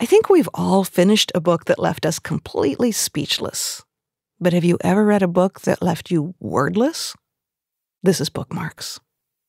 I think we've all finished a book that left us completely speechless. But have you ever read a book that left you wordless? This is Bookmarks.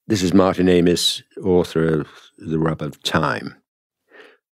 This is Martin Amis, author of The Rub of Time.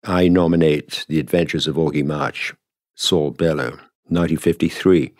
I nominate The Adventures of Augie March, Saul Bellow, 1953.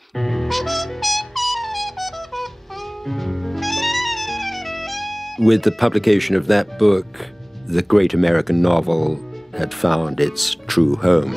With the publication of that book, the great American novel had found its true home.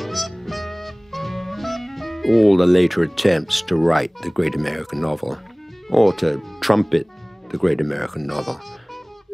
All the later attempts to write the great American novel, or to trumpet the great American novel,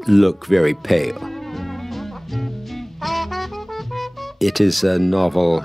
look very pale. It is a novel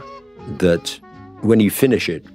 that, when you finish it,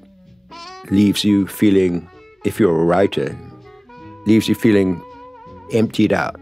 leaves you feeling, if you're a writer, leaves you feeling emptied out.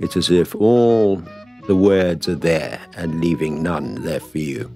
It's as if all the words are there and leaving none left for you.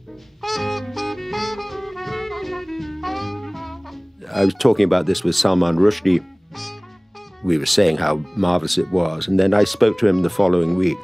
I was talking about this with Salman Rushdie. We were saying how marvelous it was, and then I spoke to him the following week.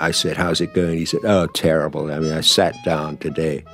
I said, How's it going? He said, Oh, terrible. I mean, I sat down today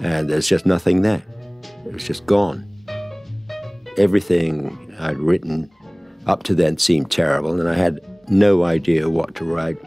and there's just nothing there. It was just gone. Everything I'd written up to then seemed terrible, and I had no idea what to write.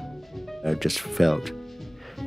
I just felt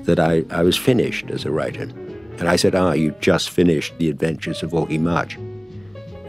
that I, I was finished as a writer. And I said, Ah, you've just finished The Adventures of Augie March.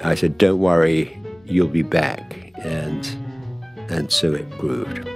I said, Don't worry, you'll be back. And, and so it proved.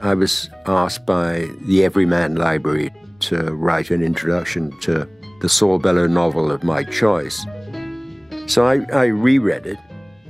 I was asked by the Everyman Library to write an introduction to the Saul Bellow novel of my choice. So I, I reread it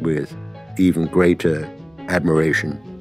with even greater admiration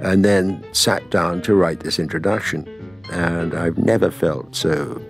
and then sat down to write this introduction. And I've never felt so,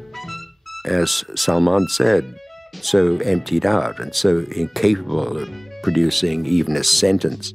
as Salman said, so emptied out and so incapable of producing even a sentence.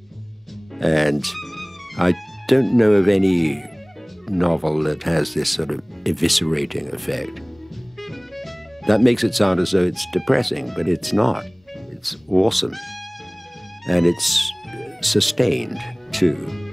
And I don't know of any novel that has this sort of eviscerating effect. That makes it sound as though it's depressing, but it's not. It's awesome. And it's sustained, too.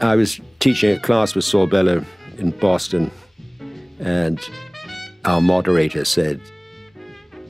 I was teaching a class with Saul Bellow in Boston, and our moderator said,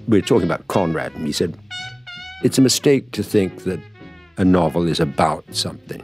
We were talking about Conrad, and he said, It's a mistake to think that a novel is about something.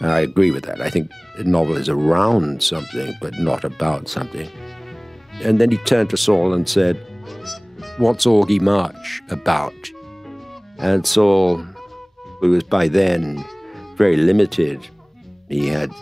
And I agree with that. I think a novel is around something, but not about something. And then he turned to Saul and said, What's Augie March about? And Saul, who was by then very limited he had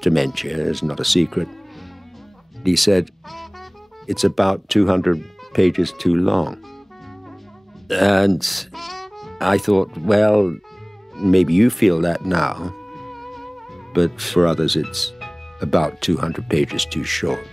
dementia, it's not a secret. He said, It's about 200 pages too long. And I thought, well, maybe you feel that now, but for others, it's about 200 pages too short.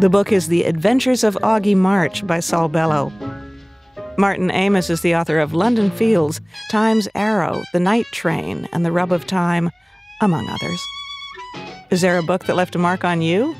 The book is The Adventures of Augie March by Saul Bellow. Martin Amis is the author of London Fields, Time's Arrow, The Night Train, and The Rub of Time, among others. Is there a book that left a mark on you?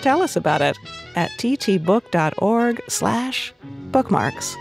Tell us about it at ttbook.org slash bookmarks.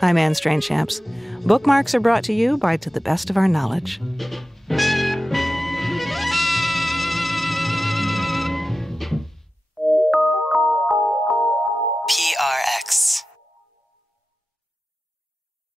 I'm Anne Strainchamps. Bookmarks are brought to you by To the Best of Our Knowledge.